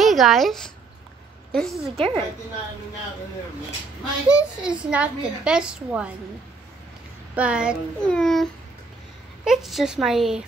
Hey guys, this is Garratt. This is not the best one, but mm, it's just my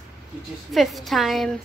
fifth time.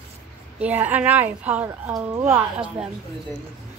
Yeah, and I've had a lot of them.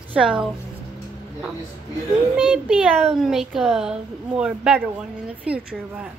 So maybe I'll make a more better one in the future, but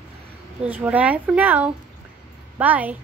this is what I have for now. Bye.